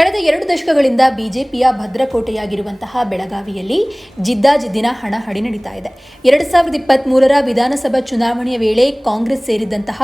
ಕಳೆದ ಎರಡು ದಶಕಗಳಿಂದ ಬಿಜೆಪಿಯ ಭದ್ರಕೋಟೆಯಾಗಿರುವಂತಹ ಬೆಳಗಾವಿಯಲ್ಲಿ ಜಿದ್ದಾಜಿದ್ದಿನ ಹಣಹಡಿ ನಡೀತಾ ಇದೆ. ಎರಡು ಸಾವಿರದ ಇಪ್ಪತ್ತ್ಮೂರರ ವಿಧಾನಸಭಾ ಚುನಾವಣೆಯ ವೇಳೆ ಕಾಂಗ್ರೆಸ್ ಸೇರಿದಂತಹ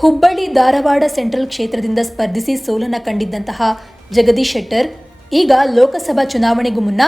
ಹುಬ್ಬಳ್ಳಿ ಧಾರವಾಡ ಸೆಂಟ್ರಲ್ ಕ್ಷೇತ್ರದಿಂದ ಸ್ಪರ್ಧಿಸಿ ಸೋಲನ್ನ ಕಂಡಿದ್ದಂತಹ ಜಗದೀಶ್ ಶೆಟ್ಟರ್ ಈಗ ಲೋಕಸಭಾ ಚುನಾವಣೆಗೂ ಮುನ್ನ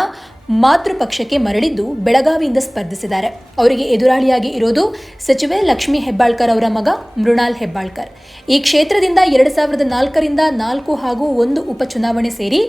ಮಾತೃಪಕ್ಷಕ್ಕೆ ಮರಳಿದ್ದು ಬೆಳಗಾವಿಯಿಂದ ಸ್ಪರ್ಧಿಸಿದ್ದಾರೆ. ಅವರಿಗೆ ಎದುರಾಳಿಯಾಗಿ ಇರೋದು ಸಚಿವೆ ಲಕ್ಷ್ಮೀ ಹೆಬ್ಬಾಳ್ಕರ್ ಅವರ ಮಗ ಮೃಣಾಲ್ ಹೆಬ್ಬಾಳ್ಕರ್. ಈ ಕ್ಷೇತ್ರದಿಂದ ಎರಡು ಸಾವಿರದ ನಾಲ್ಕರಿಂದ ನಾಲ್ಕು ಹಾಗೂ ಒಂದು ಉಪಚುನಾವಣೆ ಸೇರಿ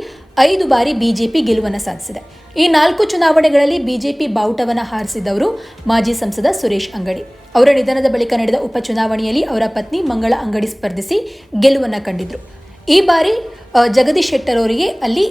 ಐದು ಬಾರಿ ಬಿಜೆಪಿ ಗೆಲುವನ್ನು ಸಾಧಿಸಿದೆ. ಈ ನಾಲ್ಕು ಚುನಾವಣೆಗಳಲ್ಲಿ ಬಿಜೆಪಿ ಬಾವುಟವನ್ನು ಹಾರಿಸಿದವರು ಮಾಜಿ ಸಂಸದ ಸುರೇಶ್ ಅಂಗಡಿ. ಅವರ ನಿಧನದ ಬಳಿಕ ನಡೆದ ಉಪಚುನಾವಣೆಯಲ್ಲಿ ಅವರ ಪತ್ನಿ ಮಂಗಳ ಅಂಗಡಿ ಸ್ಪರ್ಧಿಸಿ ಗೆಲುವನ್ನು ಕಂಡಿದ್ರು. ಈ ಬಾರಿ ಜಗದೀಶ್ ಶೆಟ್ಟರ್ ಅವರಿಗೆ ಅಲ್ಲಿ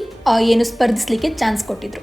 ಏನು ಸ್ಪರ್ಧಿಸಲಿಕ್ಕೆ ಚಾನ್ಸ್ ಕೊಟ್ಟಿದ್ರು.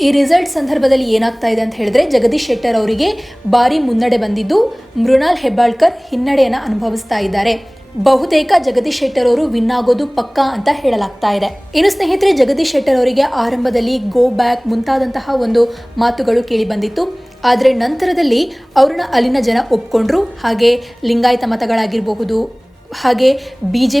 ಈ ರಿಸಲ್ಟ್ ಸಂದರ್ಭದಲ್ಲಿ ಏನಾಗ್ತಾ ಇದೆ ಅಂತ ಹೇಳಿದ್ರೆ ಜಗದೀಶ್ ಶೆಟ್ಟರ್ ಅವರಿಗೆ ಭಾರಿ ಮುನ್ನಡೆ ಬಂದಿದ್ದು ಮೃಣಾಲ್ ಹೆಬ್ಬಾಳ್ಕರ್ ಹಿನ್ನಡೆಯನ್ನು ಅನುಭವಿಸ್ತಾ ಇದ್ದಾರೆ. ಬಹುತೇಕ ಜಗದೀಶ್ ಶೆಟ್ಟರ್ ಅವರು ವಿನ್ ಆಗೋದು ಪಕ್ಕಾ ಅಂತ ಹೇಳಲಾಗ್ತಾ ಇದೆ. ಇನ್ನು ಸ್ನೇಹಿತರೆ, ಜಗದೀಶ್ ಶೆಟ್ಟರ್ ಅವರಿಗೆ ಆರಂಭದಲ್ಲಿ ಗೋ ಬ್ಯಾಕ್ ಮುಂತಾದಂತಹ ಒಂದು ಮಾತುಗಳು ಕೇಳಿ ಬಂದಿತ್ತು. ಆದರೆ ನಂತರದಲ್ಲಿ ಅವ್ರನ್ನ ಅಲ್ಲಿನ ಜನ ಒಪ್ಕೊಂಡ್ರು. ಹಾಗೆ ಲಿಂಗಾಯತ ಮತಗಳಾಗಿರಬಹುದು ಹಾಗೆ B J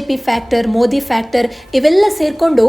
P factor, Modi factor ಇವೆಲ್ಲ ಸೇರಿಕೊಂಡು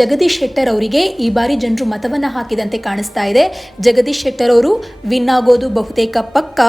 ಜಗದೀಶ್ ಶೆಟ್ಟರ್ ಅವರಿಗೆ ಈ ಬಾರಿ ಜನರು ಮತವನ್ನು ಹಾಕಿದಂತೆ ಕಾಣಿಸ್ತಾ ಇದೆ. ಜಗದೀಶ್ ಶೆಟ್ಟರ್ ಅವರು ವಿನ್ ಆಗೋದು ಬಹುತೇಕ ಪಕ್ಕ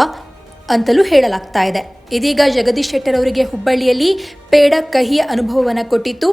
ಅಂತಲೂ ಹೇಳಲಾಗ್ತಾ ಇದೆ. ಇದೀಗ ಜಗದೀಶ್ ಶೆಟ್ಟರ್ ಅವರಿಗೆ ಹುಬ್ಬಳ್ಳಿಯಲ್ಲಿ ಪೇಡ ಕಹಿಯ ಅನುಭವವನ್ನು ಕೊಟ್ಟಿತ್ತು.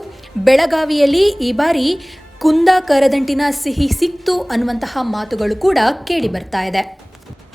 ಬೆಳಗಾವಿಯಲ್ಲಿ ಈ ಬಾರಿ ಕುಂದ ಕರದಂಟಿನ ಸಿಹಿ ಸಿಕ್ತು ಅನ್ನುವಂತಹ ಮಾತುಗಳು ಕೂಡ ಕೇಳಿ ಬರ್ತಾ ಇದೆ.